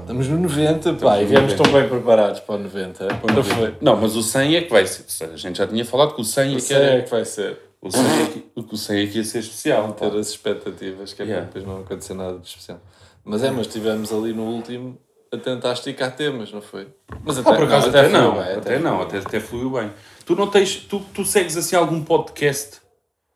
Estamos no 90, pá, e viemos tão bem preparados para o 90. Não foi? Não, mas o 100 é que vai ser. A gente já tinha falado que o 100 é O que 100 era. é que vai ser. O 100 é que, o 100 é que ia ser especial. pá. Ter as expectativas, que é Yeah. para depois não acontecer nada de especial. Mas é, mas estivemos ali no último a tentar esticar temas, não foi? Mas Ah, por acaso até, fluiu não, bem, até, fluiu não, até, até fluiu bem. Tu não tens, tu, tu segues assim algum podcast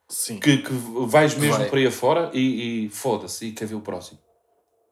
Sim. que, que vais mesmo Vai. por aí afora e, e foda-se e quer ver o próximo.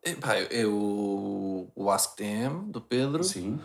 Epá, eu, o AskTM do Pedro, Sim.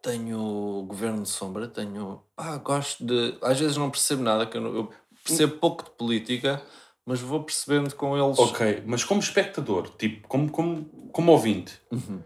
tenho o Governo de Sombra, tenho. Ah, gosto de. Às vezes não percebo nada, que eu, não- eu percebo pouco de política, mas vou percebendo com eles. Ok, mas como espectador, tipo, como, como, como ouvinte, Uhum.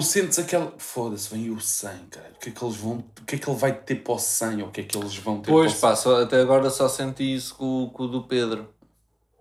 Tu sentes aquela. Foda-se, vem o 100, cara. O que é que eles vão. O que é que ele vai ter para o 100 ou o que é que eles vão ter Pois, para o pá, só- até agora só senti isso com, com o do Pedro.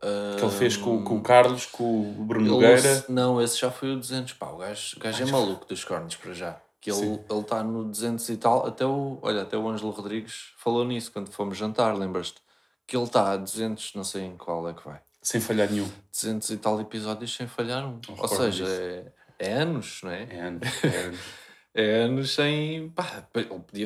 100? Que ele fez com, com o Carlos, com o Bruno Nogueira. não, esse já foi o 200. Pá, o gajo, o gajo é maluco dos cornos para já. Que ele está no 200 e tal. Até o, olha, até o Ângelo Rodrigues falou nisso quando fomos jantar, lembras-te? Que ele está a 200, não sei em qual é que vai. Sem falhar nenhum. 200 e tal episódios sem falhar um. Ou seja, disso. é, é anos, não é? É anos, é anos. É anos sem. Pá, ele podia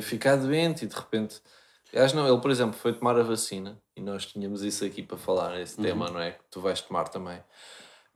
ficar doente e de repente. Aliás, não, ele, por exemplo, foi tomar a vacina e nós tínhamos isso aqui para falar, esse Uhum. tema, não é? Que tu vais tomar também.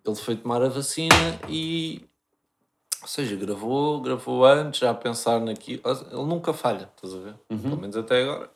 Ele foi tomar a vacina e. Ou seja, gravou, gravou antes, já a pensar naquilo. Ele nunca falha, estás a ver? Uhum. Pelo menos até agora.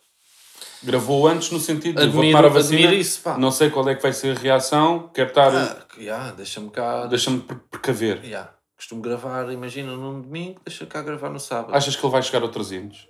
Gravou antes no sentido de vou tomar a vacina, isso, não sei qual é que vai ser a reação, quero estar, Ah, já, deixa-me cá. deixa-me pre- precaver. Já, costumo gravar, imagina, num domingo, deixa cá gravar no sábado. Achas que ele vai chegar ao 300?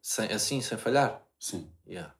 Sem, assim, sem falhar. Sim. Yeah.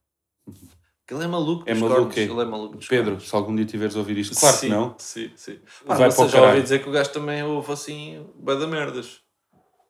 Ele é maluco É maluco, cornos, é? Ele é maluco Pedro, cornos. se algum dia tiveres a ouvir isto, claro sim, que não. Sim, sim. Vai Vai para o já ouvi dizer que o gajo também houve assim, bué de merdas.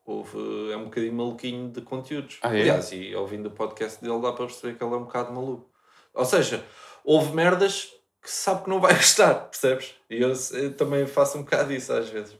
Houve, é um bocadinho maluquinho de conteúdos. Ah, é? Aliás, e ouvindo o podcast dele dá para perceber que ele é um bocado maluco. Ou seja, houve merdas que sabe que não vai gostar, percebes? E eu, eu também faço um bocado isso às vezes.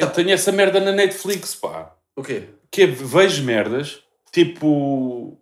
Eu tenho essa merda na Netflix, pá. O quê? Que é, vejo merdas, tipo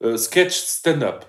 uh, sketches de stand-up.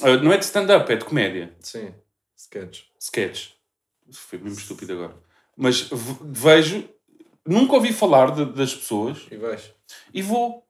Uh, não é de stand-up, é de comédia. Sim, sketch. Sketch. Foi mesmo estúpido agora. Mas vejo, nunca ouvi falar de- das pessoas E vais? e vou.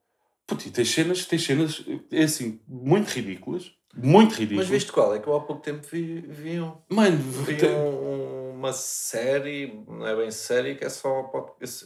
Puto, e tens cenas, tens cenas, é assim, muito ridículas. Muito ridículas. Mas viste qual? É que eu há pouco tempo vi, vi um. Mano, Vi um- uma série, não é bem série, que é só,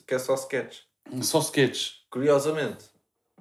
que é só sketch. só sketches. Curiosamente,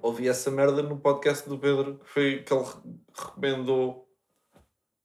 ouvi essa merda no podcast do Pedro, que foi que ele re- recomendou.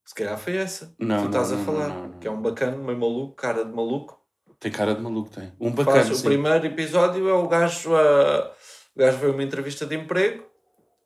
Se calhar foi essa. Não, que tu estás não, a falar. não, não. Que é um bacana, meio maluco, cara de maluco. Tem cara de maluco, tem. Um Faz bacana, o sim. primeiro episódio é o gajo a. O gajo veio uma entrevista de emprego,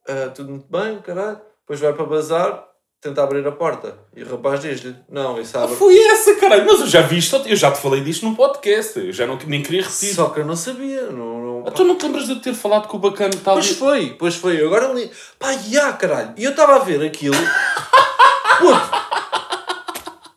ah, tudo muito bem, caralho. Depois vai para bazar, tenta abrir a porta. E o rapaz diz-lhe: Não, isso Ah, abre. foi essa, caralho. Mas eu já vi isto, eu já te falei disto num podcast. Eu já não, nem queria repetir. Só que eu não sabia. Não, não... Ah, Tu não te lembras de ter falado com o bacana tal Pois foi, pois foi. Agora li. Pá, já, caralho. E eu estava a ver aquilo. Puto.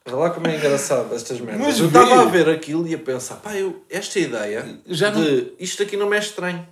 Olha lá como é engraçado estas merdas. Mas eu estava a ver aquilo e a pensar, pá, eu, esta ideia Já não- de isto aqui não me é estranho.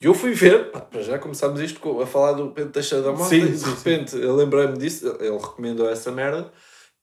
E eu fui ver, pá, já começámos isto a falar do Pedro Teixeira da Mota Sim, e de sim, repente eu lembrei-me disso, ele recomendou essa merda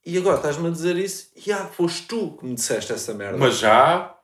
e agora estás-me a dizer isso e ah, foste tu que me disseste essa merda. Mas já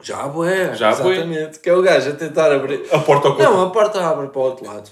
já, bué, Já, bué. exatamente. Que é o gajo a tentar abrir. a porta ao Não, a porta abre para o outro lado.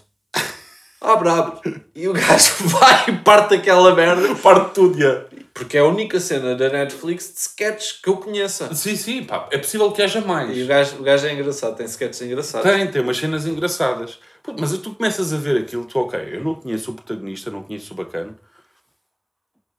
Abre, abre. E o gajo vai e parte aquela merda. Parte tudo, já. Porque é a única cena da Netflix de sketches que eu conheça. Sim, sim, pá. É possível que haja mais. E o gajo, o gajo é engraçado, tem sketches engraçados. Tem, tem umas cenas engraçadas. Puto, Mas tu começas a ver aquilo, tu, ok, eu não conheço o protagonista, não conheço o bacana.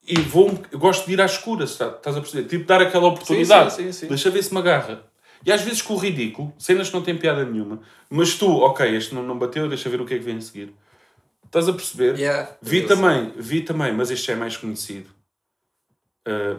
E vou, gosto de ir às escuras, tá- estás a perceber? Tipo, dar aquela oportunidade. sim, sim, sim. Deixa ver se me agarra. E às vezes com o ridículo, cenas que não têm piada nenhuma, mas tu, ok, este não, não bateu, deixa ver o que é que vem a seguir. Estás a perceber? Yeah. Vi também, vi também, mas este é mais conhecido. Ah,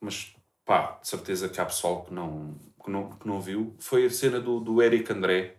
mas pá, de certeza que há pessoal que não, que não, que não viu. Foi a cena do, do Eric André,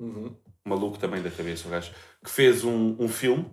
Uhum. maluco também da cabeça, o gajo, que fez um, um filme,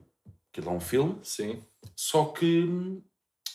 aquilo é um filme, Sim. só que hum,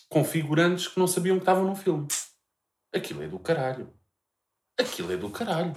com figurantes que não sabiam que estavam no filme. Aquilo é do caralho. Aquilo é do caralho.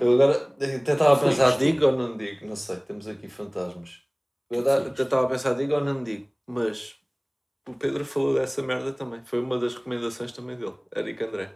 Eu agora até estava a pensar, digo ou não digo? Não sei, temos aqui fantasmas. Eu até estava a pensar, digo ou não digo? Mas o Pedro falou dessa merda também. Foi uma das recomendações também dele, Eric André.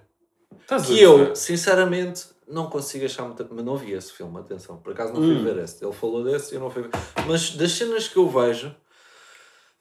Estás Que eu, sinceramente, não consigo achar muita. Mas não vi esse filme, atenção. Por acaso não fui Hum. ver esse. Ele falou desse e eu não fui ver. Mas das cenas que eu vejo,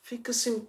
fica assim,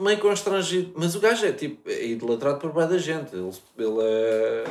meio constrangido. Mas o gajo é tipo, é idolatrado por bem da gente. Ele, ele é.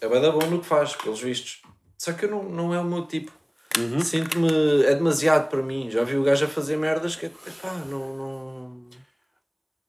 É bem da bom no que faz, pelos vistos. Só que eu não, não é o meu tipo. Uhum. Sinto-me. É demasiado para mim. Já vi o gajo a fazer merdas que. Epá, não. Não,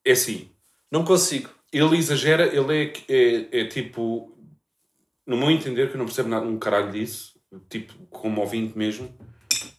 É assim, não consigo. ele exagera, ele é, é, é tipo, no meu entender, que eu não percebo nada, um caralho disso, tipo, como ouvinte mesmo,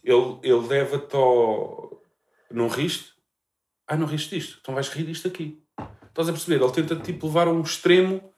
ele, ele leva-te ao. Não riste? Ah, não riste disto, então vais rir disto aqui. Estás a perceber? Ele tenta tipo levar a um extremo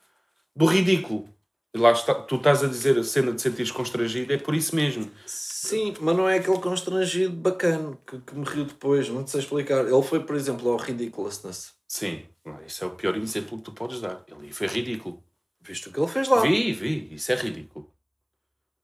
do ridículo. E lá está, tu estás a dizer a cena de sentires constrangido, é por isso mesmo. Sim, mas não é aquele constrangido bacana que, que me riu depois, não te sei explicar. Ele foi, por exemplo, ao Ridiculousness. Sim, isso é o pior exemplo que tu podes dar. Ele foi ridículo. Viste o que ele fez lá? Vi, vi, isso é ridículo.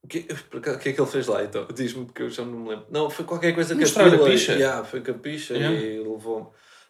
O que, o que é que ele fez lá então? Diz-me porque eu já não me lembro. Não, foi qualquer coisa que Mostrar a picha. Yeah, foi com a picha Yeah. e levou-me.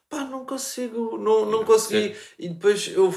Pá, não consigo, não, não consegui. E depois eu,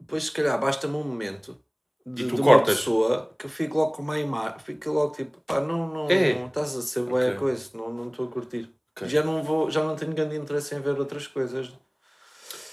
depois se calhar basta-me um momento de, de uma pessoa que eu fico logo com uma imagem, fico logo tipo, pá, não, não, É. não estás a ser boa Ok. coisa, não não estou a curtir. Ok. Já não vou, já não tenho grande interesse em ver outras coisas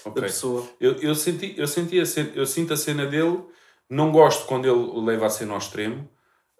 da Ok. pessoa. Eu, eu, senti, eu, senti a cena, eu sinto a cena dele, não gosto quando ele leva a cena ao extremo.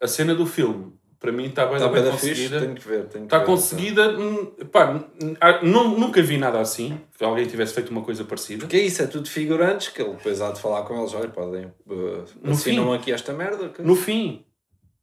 A cena do filme, para mim, está bem, Está bem bem da fixe, conseguida. ver. Está ver, conseguida. hum, pá, ah, não, nunca vi nada assim, que alguém tivesse feito uma coisa parecida. Que é isso, é tudo figurantes que ele depois há de falar com eles. Olha, podem. Uh, No assinam fim. aqui esta merda. que- No fim.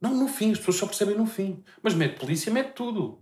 Não, no fim, as pessoas só percebem no fim. Mas mete polícia, mete tudo.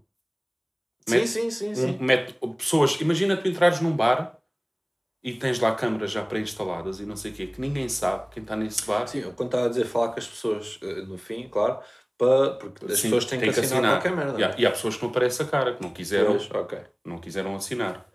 Sim, Mete- sim, sim, sim. Um- mete pessoas. Imagina tu entrares num bar e tens lá câmaras já pré-instaladas e não sei o quê, que ninguém sabe quem está nesse bar. Sim, eu quando estava a dizer falar com as pessoas uh, no fim, claro, para, porque as Sim, pessoas têm que, assinar, qualquer merda. E há, e há pessoas que não aparece a cara, que não quiseram, Pois, ok. não quiseram assinar.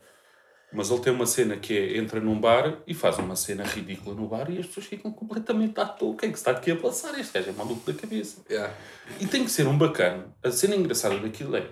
Mas ele tem uma cena que é, entra num bar e faz uma cena ridícula no bar e as pessoas ficam completamente à toa. O que é que está aqui a passar? Este gajo é maluco da cabeça. Yeah. E tem que ser um bacana. A cena engraçada daquilo é,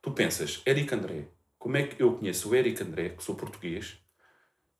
tu pensas, Eric André, como é que eu conheço o Eric André, que sou português,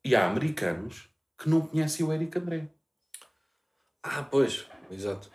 e há americanos que não conhecem o Eric André. Ah, pois, exato.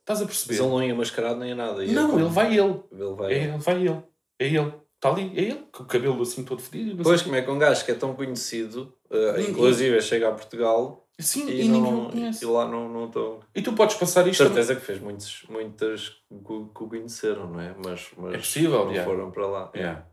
Estás a Mas perceber? ele não ia mascarado nem nada. ia Não, como- ele vai ele. Ele vai. É ele, vai ele. É ele. Está ali, é ele. Com o cabelo assim todo fedido. Pois, como é que um gajo que é tão conhecido, uh, inclusive chega a Portugal Sim, e, e, ninguém o não, conhece. e lá não não estão. E tu podes passar isto... certeza que fez muitos, muitas que o conheceram, não é? Mas, mas É possível, não já. foram para lá. Yeah.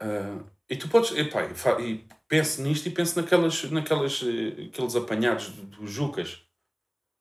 Ah, e tu podes... Epá, e, e pense nisto e pense naquelas, naquelas, eh, aqueles apanhados do- dos Jucas.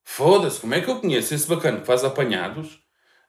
Foda-se, como é que eu conheço esse bacana que faz apanhados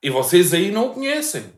e vocês aí não o conhecem?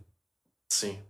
Sim.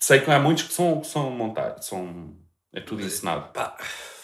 Sei que há muitos que são, que são montados, são... É tudo ensinado. Pá,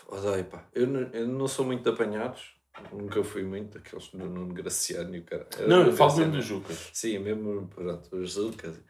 odeio, pá. Eu não, eu não sou muito de apanhados. Nunca fui muito daqueles do Nuno Graciano e o cara. Não, eu falo mesmo dos Jucas. Sim, mesmo, pronto, os Zucas.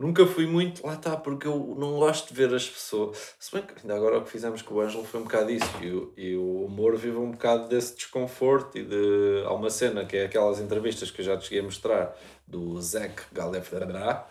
Nunca fui muito, lá está, porque eu não gosto de ver as pessoas. Se bem que ainda agora o que fizemos com o Ângelo foi um bocado isso. E o, e o humor vive um bocado desse desconforto e de. Há uma cena que é aquelas entrevistas que eu já te cheguei a mostrar do Zach Galefdra,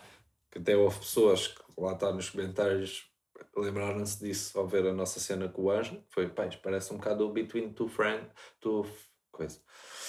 que até houve pessoas que lá está nos comentários lembraram-se disso ao ver a nossa cena com o Ângelo. Foi, pá, parece um bocado o Between Two Friends, two coisa.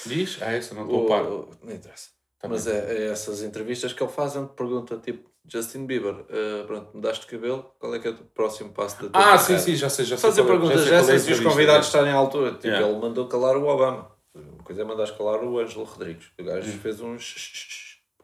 Diz? Ah, essa não estou a par. Não interessa. Tá Mas é, é essas entrevistas que ele faz onde pergunta tipo Justin Bieber, eh, pronto, mudaste de cabelo, qual é que é o próximo passo da tua Ah, sim, sim, já sei, já sei. Fazer qual é- já perguntas sei qual é a dessas e os convidados dele. estarem à altura. Tipo, Yeah. ele mandou calar o Obama. Uma coisa é mandar calar o Ângelo Rodrigues. O gajo Hum. fez um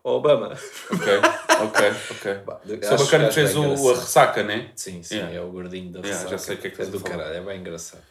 Obama. Ok, ok, ok. Bah, Só bacana que fez o, a ressaca, né? Sim, sim, Yeah. é o gordinho da Yeah, já ressaca. sei o que é que é do falar. caralho, é bem engraçado.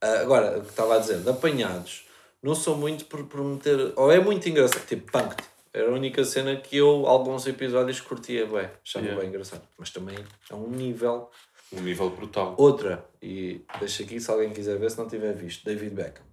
Ah, agora, o que estava a dizer, de apanhados, não sou muito por, por meter. Ou é muito engraçado, tipo Punked. Era a única cena que eu, alguns episódios, curtia, bué, achava Yeah. bem engraçado. Mas também é um nível. Um nível brutal. Outra, e deixa aqui se alguém quiser ver, se não tiver visto, David Beckham.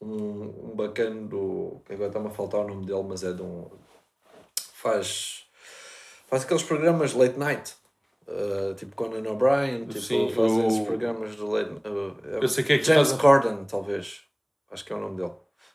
Um, um bacana do. Agora está-me a faltar o nome dele, mas é de um. Faz. faz aqueles programas late night. Uh, tipo Conan O'Brien, tipo, Sim, esses programas de late uh, Eu sei que é que James estás Corden, talvez. Acho que é o nome dele.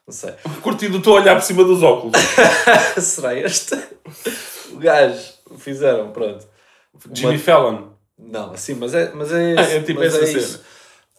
Não sei. Curtido, estou a olhar por cima dos óculos. Será este? O gajo fizeram, pronto. Jimmy Uma- Fallon. Não, assim, mas é, mas é, Ah, esse, é tipo mas essa é cena. isso.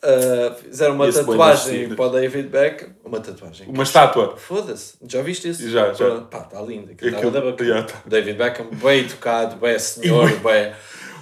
Ah, fizeram uma Esse tatuagem para o David Beckham. Uma tatuagem. Uma estátua. Foda-se, já viste isso? Já, já. Pá, está lindo. Aquilo bué bacana. já, tá. David Beckham, bem tocado, bem senhor, bem.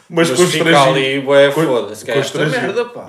Mas Mas os fica ali, com- foda-se. Que é esta merda, pá.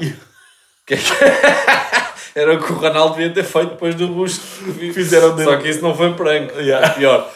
Que é que- Era o que o Ronaldo devia ter feito depois do busto. Fizeram dele. Só que isso não foi prank. Yeah. É pior.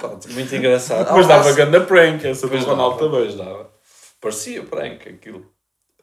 Pronto, muito engraçado. Mas dava ah, ganda prank, essa do Ronaldo dava, também. dava. Parecia prank aquilo.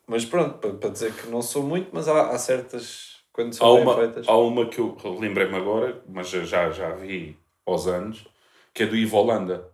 Mas pronto, para, para dizer que não sou muito, mas há, há certas. Quando Há são bem uma, feitas. há uma que eu lembrei-me agora, mas já- já, já vi aos anos, que é do Ivo Holanda.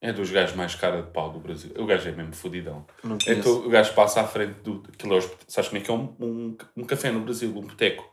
É dos gajos mais cara de pau do Brasil. O gajo é mesmo fodidão. Conheço. Então o gajo passa à frente do. Aquilo é sabes como é que é um, um, um café no Brasil, um boteco.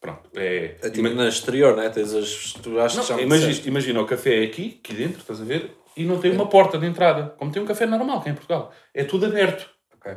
Pronto. É, É tipo ima- no exterior, né? Tens as. Tu achas que já não, imagina, imagina, o café é aqui, aqui dentro, estás a ver? E não tem uma porta de entrada, como tem um café normal cá em Portugal. É tudo aberto. Ok.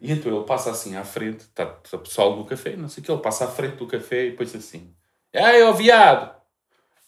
E então ele passa assim à frente, está tá o pessoal no café, não sei o que, ele passa à frente do café e depois assim: Ai, ó viado!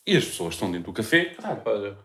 E as pessoas estão dentro do café, caralho.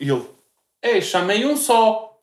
E ele: Ei, chamei um só!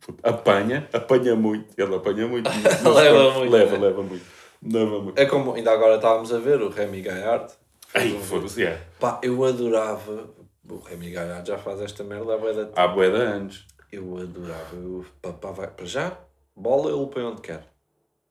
Puto, apanha, apanha muito. Ele apanha muito. Leva muito, Leva, né? leva muito. Leva muito. É como ainda agora estávamos a ver o Remy Gaillard. Ai, foda-se, é. Pá, eu adorava. O Remy Gaillard já faz esta merda há bué da Há de anos. Eu adorava. Eu, pá, pá, vai, para já, bola ele põe onde quer.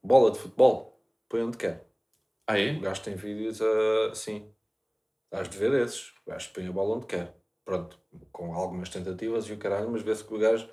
Bola de futebol, põe onde quer. Ah, O é? gajo tem vídeos ah, assim. Has de ver esses. O gajo põe a bola onde quer. Pronto, com algumas tentativas e o caralho, mas vê-se que o gajo.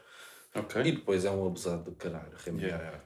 Ok. E depois é um abusado do caralho. Remy Yeah.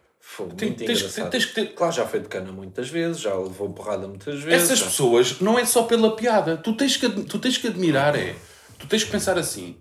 Tem- muito tens, engraçado. tens que ter. Claro, já foi de cana muitas vezes, já levou porrada muitas vezes. Essas já- pessoas não é só pela piada. Tu tens que, tu tens que admirar, é. Tu tens que pensar assim.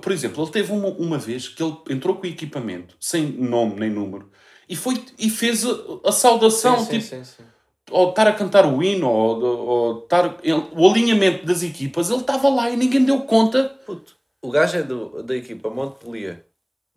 Por exemplo, ele teve uma, uma vez que ele entrou com o equipamento, sem nome nem número, e, foi, e fez a, saudação, Sim, sim, tipo, sim, sim. Ou estar a cantar o hino, ou, ou estar. ele- o alinhamento das equipas, ele estava lá e ninguém deu conta. Puto, o gajo é do, da equipa Montpellier,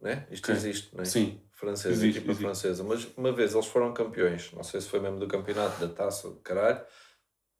né? Isto Ok. existe, não é? Sim. Francesa, Existe, equipa existe. francesa. Mas uma vez eles foram campeões, não sei se foi mesmo do campeonato da taça, do caralho.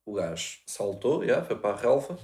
O gajo saltou, já, foi para a relva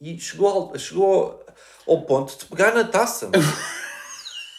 e chegou ao, chegou ao ponto de pegar na taça.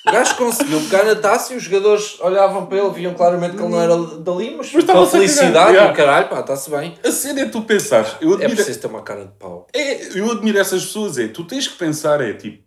O gajo conseguiu pegar na taça e os jogadores olhavam para ele, viam claramente que ele não era dali, mas, Mas com a felicidade, yeah. o caralho, pá, está-se bem. A cena é tu pensares. Eu É admiro, preciso ter uma cara de pau. é, eu admiro essas pessoas. É, tu tens que pensar, é tipo,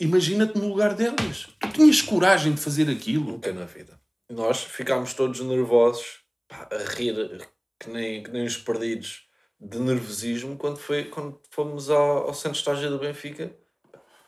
imagina-te no lugar delas. Tu tinhas coragem de fazer aquilo. Nunca na vida. Nós ficámos todos nervosos, pá, a rir que nem, que nem os perdidos de nervosismo quando, foi, quando fomos ao, ao centro de estágio do Benfica.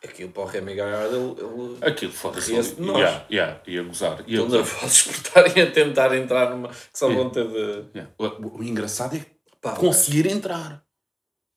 Aquilo para o Remy Gaillard, ele, ele Aquilo foda-se. Nós. Yeah, yeah, ia gozar. Ia estão nervosos por estarem a tentar entrar numa. que só vão ter de. Yeah. O, o engraçado é Pá, conseguir entrar.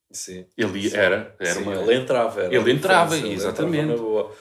mas- Sim. Ele ia- era, era Sim, uma. ele entrava. Era Ele entrava, exatamente. entrava. Pá,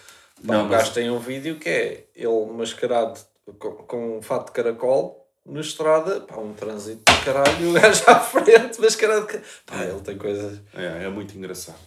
Não, o mas- gajo tem um vídeo que é ele mascarado com, com um fato de caracol na estrada, pá, um trânsito de caralho e o gajo à frente mascarado de caralho. Pá, ele tem coisas. É, é muito engraçado.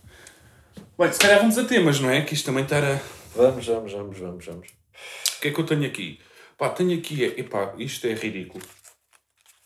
Bem, se calhar vamos a temas, não é? Que isto também estará. Vamos, vamos, vamos, vamos, vamos. O que é que eu tenho aqui? Pá, tenho aqui. É, epá, isto é ridículo.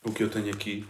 O que eu tenho aqui.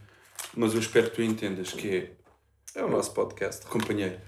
Mas eu espero que tu entendas que é É o nosso podcast. companheiro.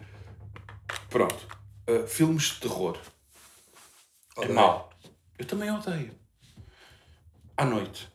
Pronto. Uh, filmes de terror. É Odeio. mau. Eu também odeio. À noite.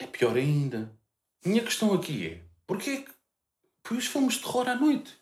É pior ainda. Minha questão aqui é: porquê que põe os filmes de terror à noite?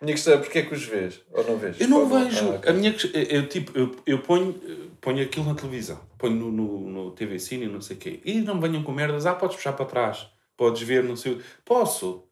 Minha questão é porque é que os vês? Ou não vês? Eu não vejo. Ah, a minha, eu, tipo, eu, eu ponho, ponho aquilo na televisão. Ponho no, no, no TV Cine não sei o quê. E não me venham com merdas. Ah, podes puxar para trás. Podes ver, não sei o... Posso.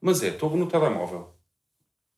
Mas é, estou no telemóvel.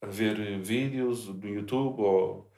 A ver eh, vídeos do YouTube ou,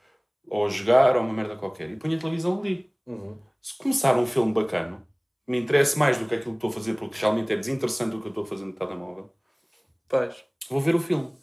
ou a jogar ou uma merda qualquer. E ponho a televisão ali. Uhum. Se começar um filme bacana, me interessa mais do que aquilo que estou a fazer, porque realmente é desinteressante o que eu estou a fazer no telemóvel, Vais. vou ver o filme.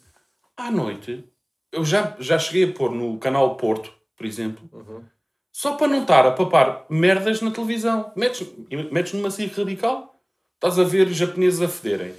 À noite, eu já, já cheguei a pôr no canal Porto, por exemplo, Uhum. só para não estar a papar merdas na televisão. Metes, metes numa SIC radical, estás a ver japoneses a federem.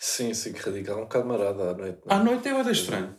Sim, que radical. Um bocado marada à noite. não é? À noite é bem estranho.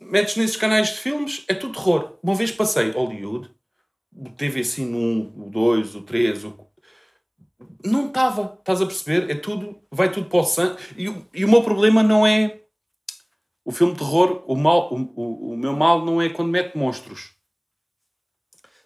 Metes nesses canais de filmes, é tudo terror. Uma vez passei Hollywood, o TV Cine 1, o 2, o 3, o... Não estava, estás a perceber? É tudo, vai tudo para o sangue. E, e o meu problema não é o filme de terror, o, mal, o, o, o meu mal não é quando mete monstros.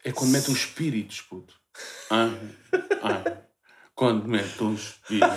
É quando mete os espíritos, puto. Ah, ah. Quando mete os espíritos.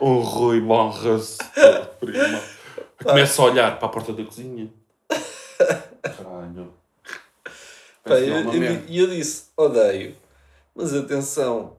O Rui prima. Começa a olhar para a porta da cozinha. Caralho. Pá, Parece eu, eu, e eu disse, odeio. Mas atenção,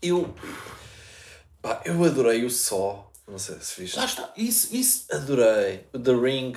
eu. Pá, eu adorei o Só. Não sei se viste. Lá está, isso, isso. Adorei. O The Ring.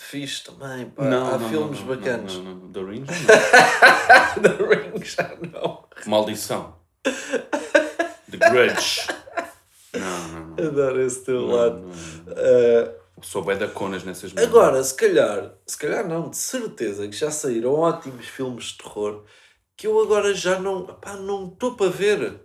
Fiz também. Pá. Há filmes bacanas. Não, não, não. The Ring já The Ring já não. não. Maldição. The Grudge. Não, não, não. Adoro esse teu Não, lado. não, não. Ah, Sou bué da conas nessas merdas. agora, se calhar, se calhar não, de certeza que já saíram ótimos filmes de terror que eu agora já não. Pá, não estou para ver.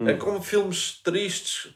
É Hum. como filmes tristes.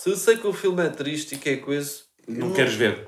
Se eu sei que o filme é triste e que é coisa. Não eu queres ver?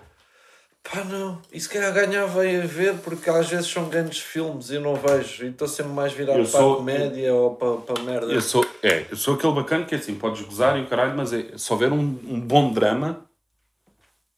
Pá, não. E se calhar ganhava a ver porque às vezes são grandes filmes e eu não vejo. E estou sempre mais virado Eu para sou- a comédia ou para, para a merda. Eu sou, é, eu sou aquele bacana que é assim, podes gozar e o caralho, mas é, se houver um, um bom drama,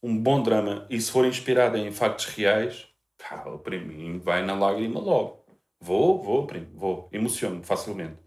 um bom drama, e se for inspirado em factos reais, pá, para mim vai na lágrima logo. Vou, vou, primo, vou. Emociono-me facilmente.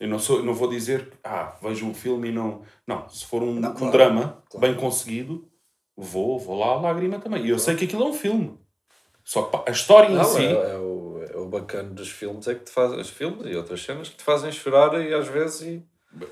Eu não, sou, não vou dizer, ah, vejo um filme e não. Não, se for um, Não, um claro, drama claro. bem conseguido, vou, vou lá a lágrima também. E eu sei que aquilo é um filme. Só que a história em Não, si. é, é o, é o bacana dos filmes é que te fazem os filmes e outras cenas que te fazem chorar e às vezes. E...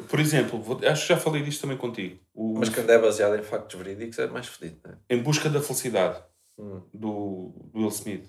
Por exemplo, vou- acho que já falei disto também contigo. O, Mas quando é baseado em factos verídicos é mais fedido, não é? Em Busca da Felicidade, Hum, do, do Will Smith.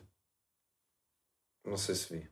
não sei se vi.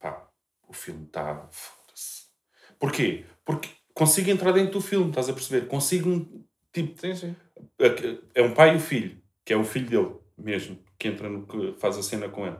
Pá, o filme está. Porquê? Porque consigo entrar dentro do filme, estás a perceber? Consigo. um- Tipo, Sim, sim. é um pai e o filho, que é o filho dele mesmo, que entra no que faz a cena com ele.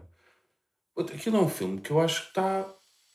Aquilo é um filme que eu acho que está.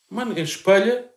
Mano, ele espelha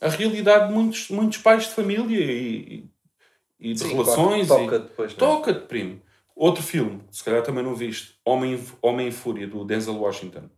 a realidade de muitos, muitos pais de família e, e de Sim, relações. claro, e- toca depois, não é? Toca-te, primo. Outro filme, se calhar também não viste, Homem, Homem em Fúria, do Denzel Washington.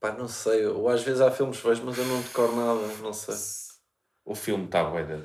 Pá, não sei. Ou às vezes há filmes que vejo, mas eu não decoro nada, não sei. O filme está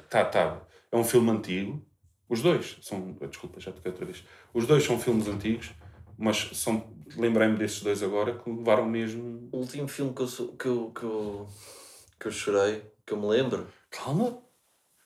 tá, tá. É um filme antigo. Os dois são. Desculpa, já toquei outra vez. Os dois são filmes antigos, mas são. Lembrei-me desses dois agora que levaram mesmo. O último filme que eu, que eu, que eu, que eu chorei, que eu me lembro, Calma.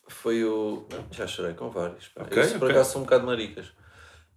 foi o. Já chorei com vários. Pá. Ok, Isso por ok. acaso são um bocado maricas.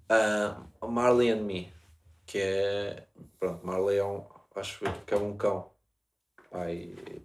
Ah, Marley and Me, que é. Pronto, Marley é um. Acho que é um cão. E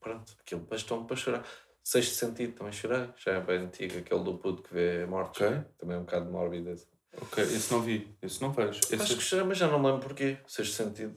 pronto, aquilo bastou-me para chorar. Sexto sentido também chorei, já é bem antigo, aquele do puto que vê mortos. Ok. Também é um bocado mórbido. esse. Ok, esse não vi. Esse não vejo. Esse... Acho que chorei, mas já não lembro porquê. Sexto sentido.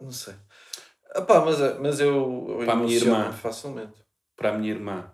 Não sei. Ah, pá, mas, mas eu, eu Para a minha irmã. facilmente. Para a minha irmã.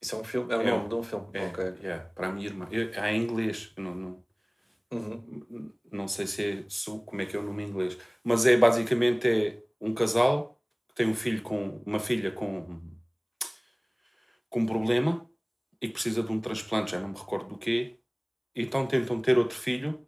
Isso é um filme? É o É nome um- de um filme? É, Ok. yeah, para a minha irmã. Eu, é em inglês. Não, não, Uhum. não sei se é, como é que é o nome em inglês, mas é basicamente é um casal que tem um filho com uma filha com com um problema e que precisa de um transplante, já não me recordo do quê, e então tentam ter outro filho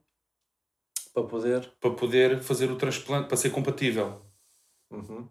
Para poder. para poder fazer o transplante, para ser compatível. Uhum.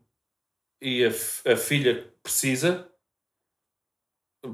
E a, a filha que precisa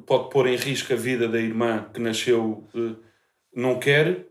pode pôr em risco a vida da irmã que nasceu, eh, não quer.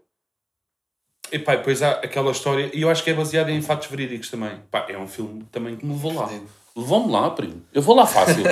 E pá, depois há aquela história, e eu acho que é baseada em fatos verídicos também. Pá, é um filme também que me levou lá. Levou-me lá, primo. Eu vou lá fácil.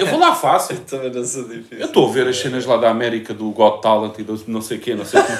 eu vou lá fácil. Também não sou difícil. Eu estou a ver as cenas lá da América do Got Talent e do não sei o quê, não sei o quê.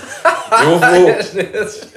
Eu vou.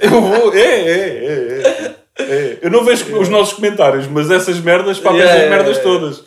Eu vou. É, é, é, é. É. Eu não vejo os nossos comentários, mas essas merdas, pá, Yeah, vejo as yeah, merdas todas.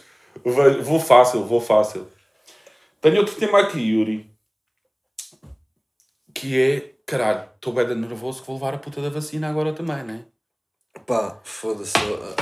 Vou fácil, vou fácil. Tenho outro tema aqui, Yuri. Que é, caralho, estou bem nervoso que vou levar a puta da vacina agora também, né? Pá, foda-se. ah.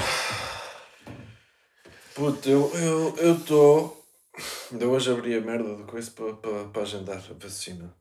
Puto, eu estou. Eu, tô... Ainda hoje abri a merda do coisa para pa, pa agendar a vacina.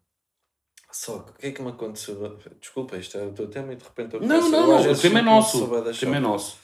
Só que o que é que me aconteceu? Desculpa, isto é o teu tema e de repente eu Não, não, eu às não. O tema é nosso. O tema é nosso.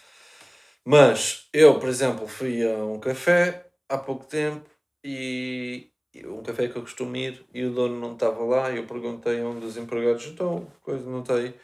Mas eu, por exemplo, fui a um café há pouco tempo e um café que eu costumo ir e o dono não estava lá e eu perguntei a um dos empregados, então, coisa não está aí.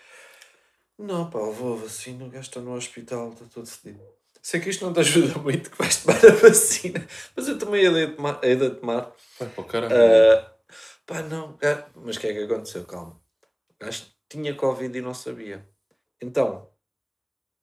Não, pá, levou a vacina, o gajo está no hospital, está todo fedido. sei que isto não te ajuda muito, que vais tomar a vacina, mas eu também hei de tomar. Hei de tomar. Vai para o caralho. Ah, pá, não, mas o que é que aconteceu? Calma. O gajo tinha Covid e não sabia. Então,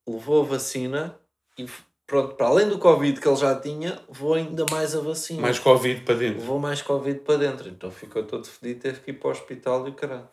levou a vacina e pronto, para além do Covid que ele já tinha, levou ainda mais a vacina. Mais Covid para dentro. Levou mais Covid para dentro, então ficou todo fedido, teve que ir para o hospital e o caralho.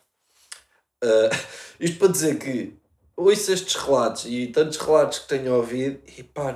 Ah, isto para dizer que ouço estes relatos e tantos relatos que tenho ouvido e pá,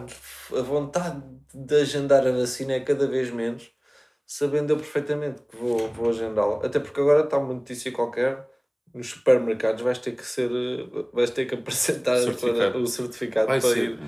a vontade de agendar a vacina é cada vez menos, sabendo eu perfeitamente que vou, vou agendá-la. Até porque agora está uma notícia qualquer, nos supermercados vais ter que ser, eh, vais ter que apresentar Certificado. o certificado Vai para ser. ir.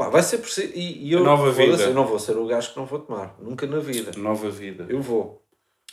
Pá, vai ser preciso. E, e eu, nova vida. eu não vou ser o gajo que não vou tomar, nunca na vida. Nova vida. Eu vou.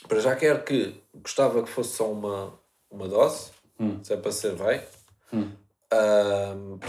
Para já quero que gostava que fosse só uma, uma dose. Hum. Se é para ser, vai. Hum.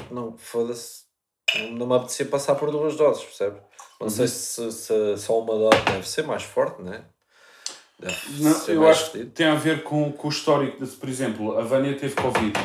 Não, foda-se. Não, me apetecia passar por duas doses, percebe? Não Uhum. sei se, se só uma dose deve ser mais forte, né? Deve Não, ser eu acho que fedido. tem a ver com, com o histórico. De, por exemplo, a Vânia teve Covid.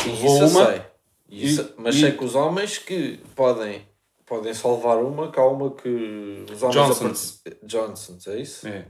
Sim, levou isso eu uma sei. Isso- mas e- sei que os homens que podem, podem salvar uma, que há uma que os homens. Johnson's. part- Johnson's, é isso? É.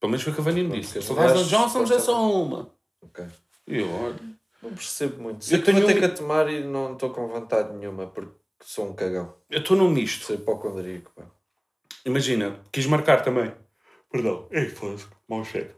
Pelo menos foi o que a Vânia me Pronto, disse. das mulheres Johnson's é só uma. Ok. E eu, olha. Não percebo muito. Sei Eu tenho vou ter um- que a tomar e não estou com vontade nenhuma porque sou um cagão. Eu estou num misto. Sou hipocondríaco, pá. Imagina, quis marcar também. Perdão. Ei, foda-se. Mau cheiro.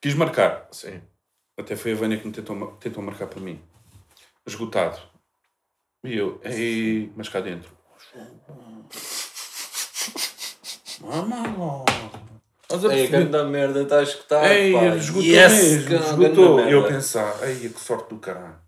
Quis marcar. Sim. Até foi a Vânia que me tentou, tentou marcar para mim. Esgotado. E eu, ei, mas cá dentro. Mamãe, Estás a Ei, perceber? grande merda, está a escutar, Ei, pá. esgotou Yes, mesmo, grande esgotou. merda. E eu a pensar, ei, que sorte do caralho.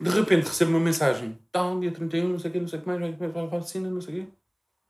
De repente recebo uma mensagem, tal, dia 31, não sei o quê, não sei o que mais, vai vai à vacina, não sei o quê.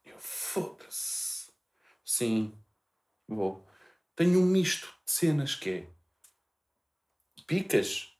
Eu, foda-se. Sim, vou. Tenho um misto de cenas que é picas.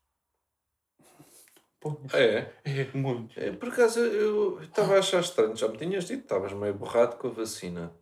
É, é muito. é, por acaso eu estava a achar estranho, já me tinhas dito, estavas meio borrado com a vacina.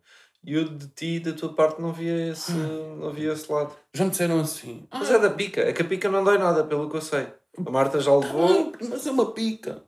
E eu de ti, da tua parte, não via esse, não via esse lado. Já me disseram assim, ah, Mas é da pica, é que a pica não dói nada, pelo que eu sei. A Marta já levou, ai, mas é uma pica.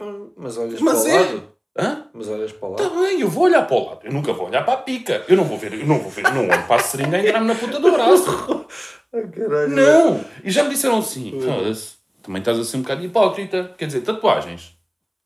hum, mas olhas Mas para é. o lado. Hã? Mas olhas para o Tá lado. bem, eu vou olhar para o lado. Eu nunca vou olhar para a pica. Eu não vou ver, eu não vou ver, não olho para a seringa a entrar-me na puta do braço. Caralho. Não! E já me disseram assim, foda-se, também estás a ser um bocado hipócrita. Quer dizer, tatuagens.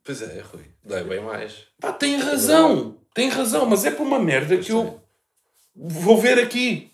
Pois é, Rui. Dói bem mais. Pá, tem razão, tem razão, mas é por uma merda que Pois eu vou ver aqui.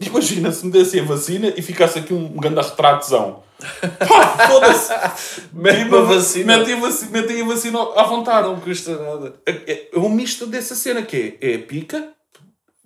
Imagina se me dessem a vacina e ficasse aqui um grande retratozão. Pá, foda-se! Mete uma vacina. Metem a vaci- metem a vacina à vontade. Não custa nada. É, é um misto dessa cena que é, é a pica,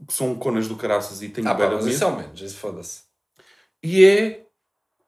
que são conas do caraças e tenho Ah, pá, mas isso ao menos, isso foda-se. e é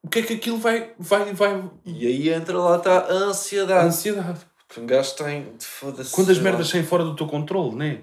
o que é que aquilo vai, vai, vai E aí entra lá está a a ansiedade. ansiedade. Que um gajo tem de foda-se. Quando as sei merdas saem fora do teu controle, né?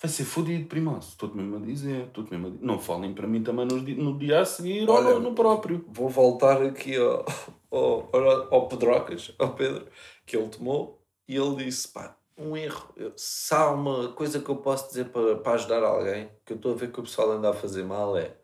Vai ser fodido, primoço. Estou-te mesmo a dizer. Estou-te mesmo a dizer. Não falem para mim também no dia, no dia a seguir ou Olha, no, no próprio. Vou voltar aqui ao, ao, ao, Pedrocas, ao Pedro, que ele tomou e ele disse: pá, um erro. Se há uma coisa que eu posso dizer para, para ajudar alguém, que eu estou a ver que o pessoal anda a fazer mal, é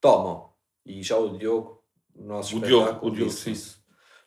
tomam. E já o Diogo, o nosso O Diogo, o Diogo, disse sim. isso.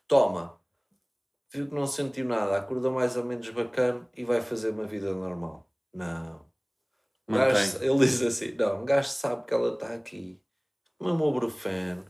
Toma. Viu que não sentiu nada, acordou mais ou menos bacana e vai fazer uma vida normal. Não. Gajo- ele diz assim: não, um gajo sabe que ela está aqui. É o brufeno.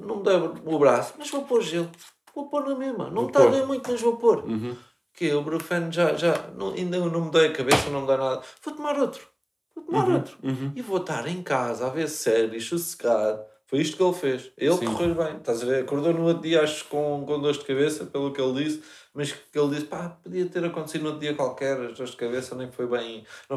Não me dá o braço, mas vou pôr gelo. Vou pôr na mesma. Não está a doer muito, mas vou pôr. Uhum. Que o brufeno já, já não, ainda não me dói a cabeça, não me dá nada. Vou tomar outro. Vou tomar Uhum. outro. Uhum. E vou estar em casa a ver séries, sossegado. Foi isto que ele fez. Ele Sim. correu bem. Estás a ver? Acordou no outro dia, acho, com, com dores de cabeça, pelo que ele disse. Mas que ele disse, pá, podia ter acontecido no outro dia qualquer, as dores de cabeça nem foi bem. Não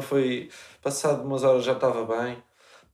foi. Passado umas horas já estava bem.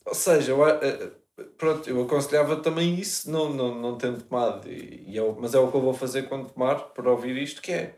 Ou seja, eu, pronto, eu aconselhava também isso, não, não, não tendo tomado. E, e é mas é o que eu vou fazer quando tomar, para ouvir isto, que é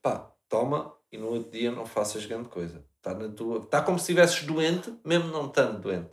pá, toma e no outro dia não faças grande coisa. Está na tua. Está como se estivesses doente, mesmo não estando doente.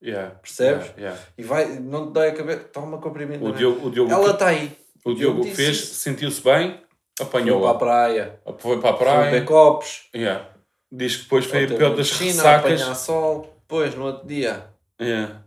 Yeah. Percebes? Yeah, yeah. E vai, não te dói a cabeça, toma comprimido. O na Diogo, o Diogo, Ela está aí. o Diogo fez, sentiu-se bem, Foi apanhou para a praia, Foi para a foi praia. beber copos, Yeah. Diz que depois foi a foi pior das piscina, ressacas. apanhar sol. Depois, no outro dia, Yeah.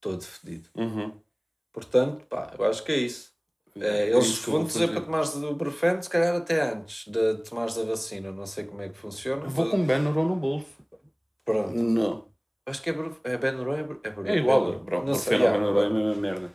todo fedido. Uhum. Portanto, pá, eu acho que é isso. É, É eles eu vão dizer para tomares o Brufen, se calhar até antes de tomares a vacina. Não sei como é que funciona. Eu Vou com um Benuron no bolso. Pronto. Não. Acho que é, é Benuron, é, é. É igual. Benuron. Pronto, Não sei. Benuron é a mesma merda.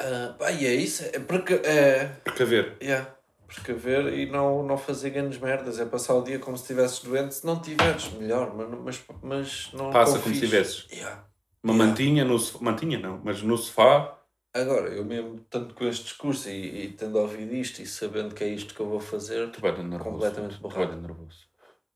Ah, pá, e é isso. É porque... É... Precaver. Yeah. Precaver e não, não fazer grandes merdas. É passar o dia como se estivesses doente. Se não tiveres, melhor. Mas, mas, mas não Passa como confies. se tivesses. Yeah. Uma Yeah. mantinha no sofá. Mantinha não, mas no sofá. Agora, eu mesmo, tanto com este discurso e, e tendo ouvido isto e sabendo que é isto que eu vou fazer, Tu nervoso. Completamente borrado. nervoso.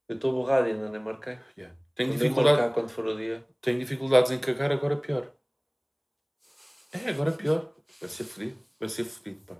eu estou borrado e ainda nem marquei. Yeah. Tenho, Quando dificuldade, marcar quando for o dia. tenho dificuldades em cagar, agora pior. É, agora pior. Vai ser fodido. Vai ser fodido, pá.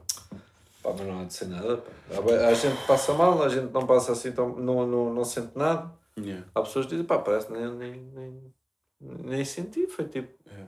Pá, mas não há de ser nada. pá. A gente passa mal, a gente não passa assim, tão, não, não, não sente nada. Yeah. Há pessoas que dizem, pá, parece que nem, nem, nem, nem senti. Foi tipo. É.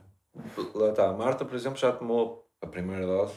Lá está, a Marta, por exemplo, já tomou a primeira dose.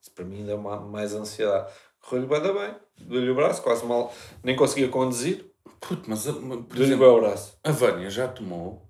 Isso para mim deu uma, mais ansiedade. Correu-lhe bem, bem. Deu-lhe o braço, quase mal. Nem conseguia conduzir. Puto, mas, a- mas, por exemplo, bem o braço. a Vânia já tomou.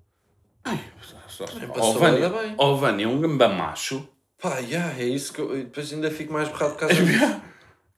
Ai, só- oh, Vânia, bem. oh, Vânia é um gamba macho. Pá, yeah, é isso que eu. e Depois ainda fico mais borrado por causa É disso.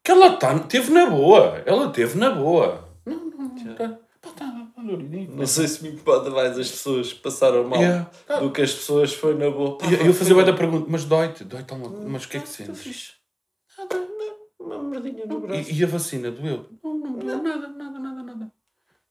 Que ela tá, teve na boa. Ela teve na boa. Não, não, não. Tá, pá, tá. Não sei se me importa mais as pessoas que passaram mal Yeah. do que as pessoas foi na boa. Pá, E pá, eu fazia bem da pergunta, mas dói-te? Dói-te alguma Mas o que é que Tá sentes? Nada, uma merdinha no braço. E, e a vacina doeu? Não, não doeu nada, nada, nada, nada.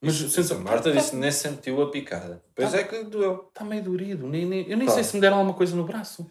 Mas sentes a Marta disse que nem sentiu a picada. Pois é que doeu. Está meio dorido. Nem, nem, eu nem Tá. sei se me deram alguma coisa no braço.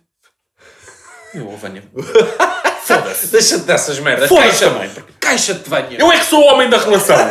Eu, oh, Vânia. Foda-se. Deixa-te dessas merdas. Foda-se também. Caixa-te, venha. Eu é que sou o homem da relação.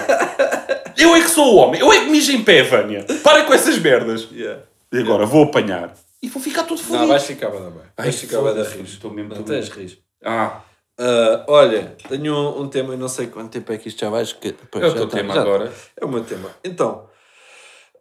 Eu é que sou o homem. Eu é que mijo em pé, Vânia. Para com essas merdas. Yeah. E agora vou apanhar. E vou ficar todo fodido. Não, vais ficar bem, bem. Ai, Vais ficar bem da foda-se, rios. estou mesmo- Não estou tens rios. Ah, Ah, olha, tenho um, um tema, eu não sei quanto tempo é que isto já vai. Que, pois, é o já teu tá, tema já agora. É o meu tema. Então,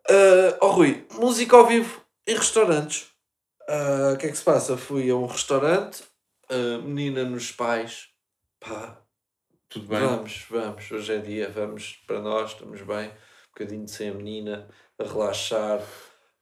ah, ó Rui, música ao vivo em restaurantes. Ah, O que é que se passa? Fui a um restaurante, ah, menina nos pais, pá, Tudo bem? vamos, vamos, hoje é dia, vamos para nós, estamos bem, um bocadinho de sem a menina, a relaxar,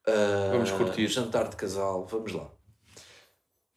ah, Vamos curtir. jantar de casal, vamos lá.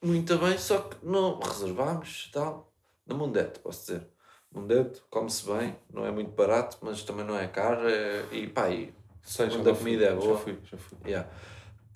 Muito bem, só que não reservámos e tal, na Mundete, posso dizer. Mundete, come-se bem, não é muito barato, mas também não é caro, é- e pá, e Sei, Onde a fui, comida é boa. Já fui, já fui. Yeah.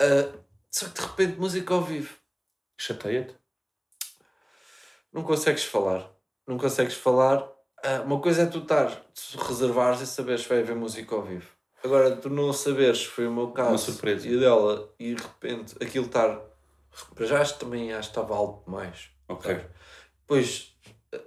Ah, só que de repente música ao vivo. Chateia-te? Não consegues falar. Não consegues falar. Ah, uma coisa é tu estar, reservares e saberes que vai haver música ao vivo. Agora, tu não saberes, foi o meu caso. Uma surpresa. E dela, e de repente aquilo estar. Para já acho que também acho que estava alto demais. Ok. Depois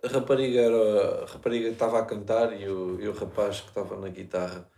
a rapariga era a rapariga que estava a cantar e o, e o rapaz que estava na guitarra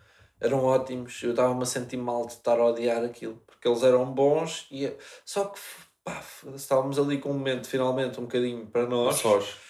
eram ótimos. Eu estava-me a sentir mal de estar a odiar aquilo porque eles eram bons e só que pá, estávamos ali com um momento finalmente um bocadinho para nós Sós.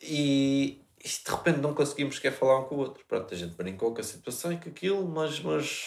E, de repente não conseguimos sequer falar um com o outro. Pronto, a gente brincou com a situação e com aquilo, mas, mas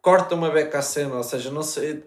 corta uma beca à cena, ou seja, não sei.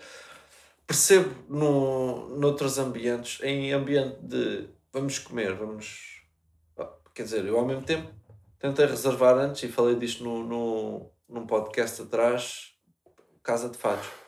Percebo no, noutros ambientes, em ambiente de vamos comer, vamos. Quer dizer, eu ao mesmo tempo tentei reservar antes e falei disto no, no, num podcast atrás, Casa de Fados.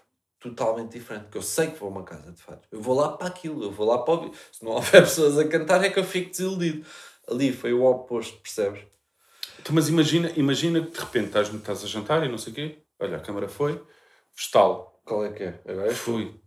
Totalmente diferente, porque eu sei que vou a uma casa de fados. Eu vou lá para aquilo, eu vou lá para ouvir. Se não houver pessoas a cantar, é que eu fico desiludido. Ali foi o oposto, percebes? Então, mas imagina, imagina que de repente estás, estás a jantar e não sei o quê. Olha, a câmara foi. Vegetal. Qual é que é? Agora é Fui.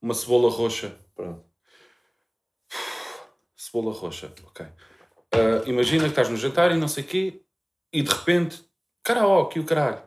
Uma cebola roxa. Pronto. Cebola roxa. Ok. Ah, imagina que estás no jantar e não sei o quê. E de repente, karaoke, o caralho.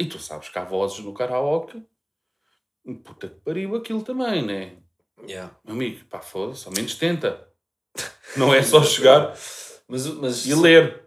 E tu sabes que há vozes no karaoke. Puta que pariu aquilo também, né? Yeah. Meu amigo, pá, foda-se, ao menos tenta. Não é só chegar Mas, mas, e ler.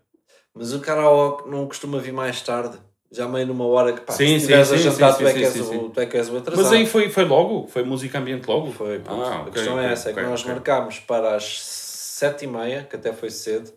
mas o karaoke não costuma vir mais tarde. Já meio numa hora que pá, Sim, se estiveres a jantar, sim, tu, é sim, que és sim, o, sim. tu é que és o atrasado. Mas aí foi, foi logo? Foi música ambiente logo? Foi, pronto. Ah, a questão ok, é essa, é que ok, nós marcámos para as sete e meia, que até foi cedo,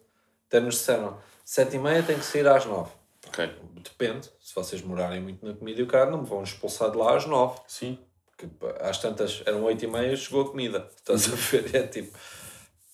até nos disseram, sete e meia tem que sair às nove. Ok. Depende, se vocês morarem muito na comida e o cara não me vão expulsar de lá às nove. Sim. Porque às tantas, eram oito e meia, chegou a comida. Estás a ver? É tipo,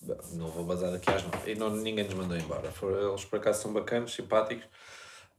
"Bom, não vou bazar daqui às nove. E não, ninguém nos mandou embora. Eles por acaso são bacanos, simpáticos.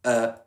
Ah,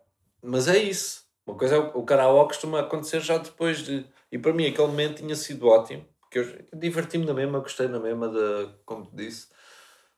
mas é isso. Uma coisa é o, karaoke costuma acontecer já depois de. E para mim aquele momento tinha sido ótimo. porque eu diverti-me na mesma, gostei na mesma, de, como te disse,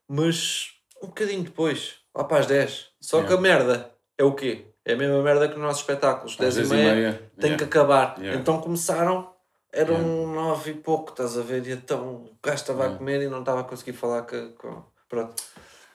mas um bocadinho depois, lá para as 10. Só que a merda é o quê? É a mesma merda que os nossos espetáculos, Às 10 e 10 meia, meia, tem yeah. que acabar. Yeah. Então começaram, eram Yeah. 9 e pouco, estás a ver? E então o gajo estava a Yeah. comer e não estava a conseguir falar com. com... Pronto.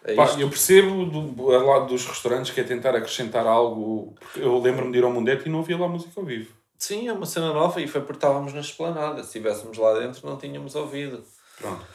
É Pá, eu percebo do a lado dos restaurantes que é tentar acrescentar algo. Eu lembro-me de ir ao Mundete e não havia lá música ao vivo. Sim, é uma cena nova e foi porque estávamos na esplanada. Se estivéssemos lá dentro, não tínhamos ouvido. Pronto.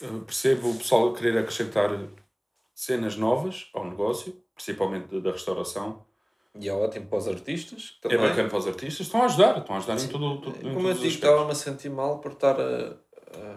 Eu percebo o pessoal querer acrescentar cenas novas ao negócio, principalmente da- restauração. E é ótimo para os artistas. É Também. bacana para os artistas. Estão a ajudar, estão a ajudar em tudo. tudo em Como eu digo, estava-me a sentir mal por estar a,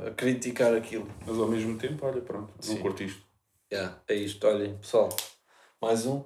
a criticar aquilo. Mas ao mesmo tempo, olha, pronto, não Sim. curto isto. Yeah, é isto, olhem, pessoal. Mais um.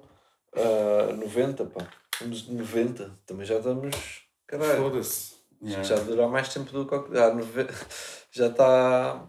ah, 90, pá. Vamos de 90. Também já estamos. Caralho. Foda-se. Yeah. já dura mais tempo do que. Ah, nove... Já está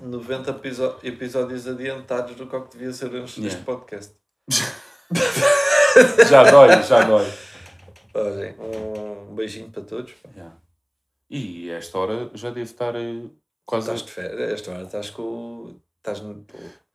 90 episo- episódios adiantados do que devia ser este Yeah. este podcast. Já dói, já dói. Olhem, um beijinho para todos. Yeah. E esta hora já devo estar eh, quase. Estás de férias, esta hora estás com. o- Estás no.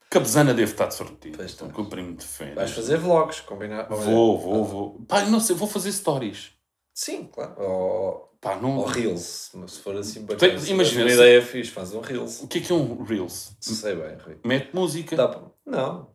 Cabezana deve estar de sortido. Estou com o primo de férias. Vais fazer vlogs, combinar? Vou, vou, vou. Pá, não sei, vou fazer stories. Sim, claro. Ou, Pá, não. ou Reels. Se for assim, Tem- bacana. se imagina, uma ideia fixe, faz um Reels. O que é que é um Reels? Sei bem, Rui. Mete música. Dá. Não,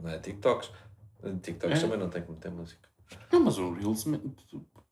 não é TikToks. TikToks É? também não tem como ter música. Não, mas um Reels.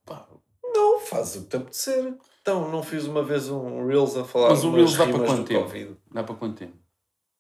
Pá, Não, faz o que te apetecer. Então, não fiz uma vez um Reels a falar Mas o Reels dá para quanto tempo? Covid. dá para quanto tempo?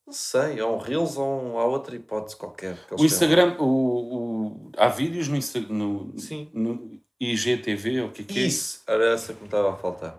Não sei, é um Reels ou um, há outra hipótese qualquer. O Instagram, o, o, há vídeos no, Insta- no. Sim. no IGTV, ou o que é que é? Isso, era essa que me estava a faltar.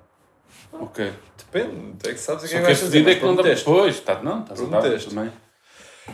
Ok. Depende, tu é que sabes o que é que vais fazer. fedido é que não dá. prometeste. Pois, tá, não, estás a dar também.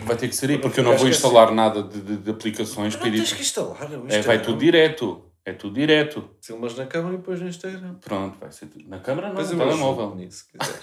Vai ter que ser aí, porque eu não vou ficar instalar nada de, de, de aplicações Não tens que instalar É, vai tudo direto. É tudo direto. Filmas na câmera e depois no Instagram. Pronto, vai ser tudo. Na câmara não, no telemóvel. nisso, se quiser.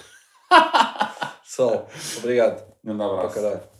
Sol, obrigado. Um abraço.